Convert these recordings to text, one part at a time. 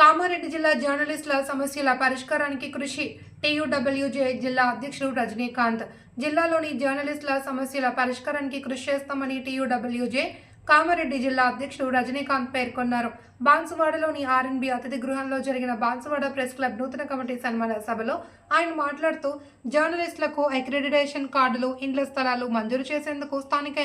కామారెడ్డి జిల్లా జర్నలిస్టుల సమస్యల పరిష్కారానికి కృషి టీయూడబ్ల్యూజే జిల్లా అధ్యక్షుడు రజనీకాంత్. జిల్లాలోని జర్నలిస్టుల సమస్యల పరిష్కారానికి కృషి చేస్తామని టీయూడబ్ల్యూజే కామారెడ్డి జిల్లా అధ్యక్షుడు రజనీకాంత్ పేర్కొన్నారు. బాన్సువాడలోని ఆర్ఎన్బి అతిథి గృహంలో జరిగిన బాన్సువాడ ప్రెస్ క్లబ్ నూతన కమిటీ సన్మాన సభలో ఆయన మాట్లాడుతూ జర్నలిస్టులకు అక్రెడిటేషన్ కార్డులు ఇండ్ల స్థలాలు మంజూరు చేసేందుకు స్థానిక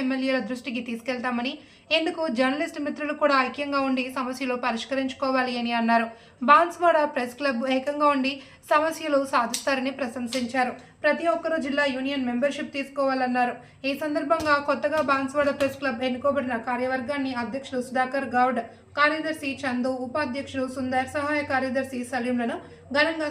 ఎమ్మెల్యేల దృష్టికి తీసుకెళ్తామని ఎందుకు జర్నలిస్టు మిత్రులు కూడా ఐక్యంగా ఉండి సమస్యలు పరిష్కరించుకోవాలి అని అన్నారు. బాన్స్వాడ ప్రెస్ క్లబ్ ఏకంగా ఉండి సమస్యలు సాధిస్తారని ప్రశంసించారు. ప్రతి ఒక్కరూ జిల్లా యూనియన్ మెంబర్షిప్ తీసుకోవాలన్నారు. ఈ సందర్భంగా కొత్తగా బాన్స్వాడ ప్రెస్ క్లబ్ ఎన్నుకోబడిన కార్యవర్గాన్ని అధ్యక్షులు సుధాకర్ గౌడ్ కార్యదర్శి చందు ఉపాధ్యక్షులు సుందర్ సహాయ కార్యదర్శి సలీంలను ఘనంగా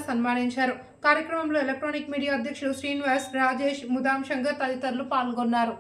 సన్మానించారు. కార్యక్రమంలో ఎలక్ట్రానిక్ మీడియా అధ్యక్షులు శ్రీనివాస్ రాజేష్ ముదాం శంకర్ తదితరులు పాల్గొన్నారు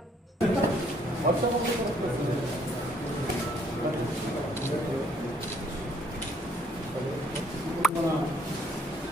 మన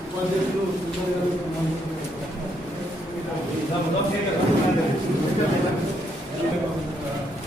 ఉపాధ్యక్షులు సుందర్ గారు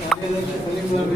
కార్యదర్శి సలీం గారు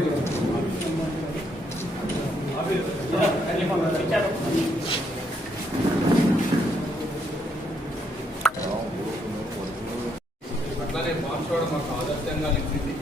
అట్లానే మార్చుకోవడం మాకు ఆదర్శంగా నిలిచింది.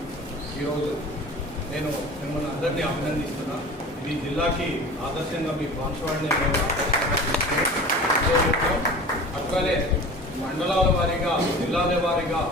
ఈరోజు నేను మిమ్మల్ని అందరినీ అభినందిస్తున్నా. మీ జిల్లాకి ఆదర్శంగా మీ మార్చోవడాన్ని మేము అట్లానే మండలాల వారీగా జిల్లాల వారీగా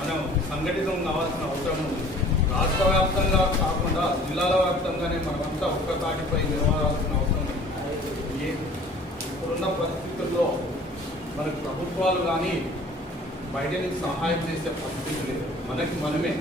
మనం సంఘటితం కావాల్సిన అవసరం ఉంది. రాష్ట్ర వ్యాప్తంగా కాకుండా జిల్లాల వ్యాప్తంగానే మనమంతా ఒక్క తాటిపై నిలవాల్సిన అవసరం ఇప్పుడున్న పరిస్థితుల్లో మనకు ప్రభుత్వాలు కానీ బయట నుంచి సహాయం చేసే పరిస్థితి లేదు. మనకి మనమే.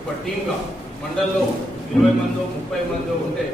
ఒక టీంగా మండల్లో ఇరవై మందో ముప్పై మందో ఉంటే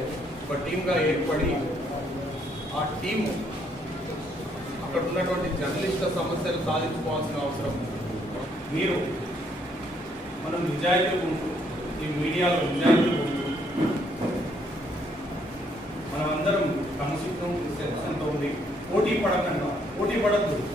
ఒక టీంగా ఏర్పడి ఆ టీం అక్కడ ఉన్నటువంటి జర్నలిస్టుల సమస్యలు సాధించుకోవాల్సిన అవసరం మీరు మనం నిజాయితీ ఉంటూ ఈ మీడియాలో నిజాయితీ ఉంటూ మనమందరం క్రమశిక్షణ సెన్స్తో ఉంది పోటీ పడకుండా పోటీ పడద్దు.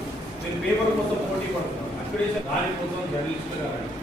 మీరు పేపర్ కోసం పోటీ పడుతున్నారు. అక్రిడేషన్ దానికోసం జర్నలిస్టులుగా రండి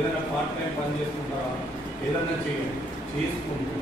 ఏదైనా పార్ట్ టైం పని చేసుకుంటారా? ఏదైనా చేయండి. చేసుకుంటూ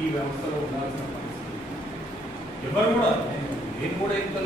ఈ వ్యవస్థలో ఉండాల్సిన పరిస్థితి. ఎవరు కూడా నేను- నేను కూడా ఇంత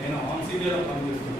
నేను ఆన్ సీనియర్గా పనిచేస్తాను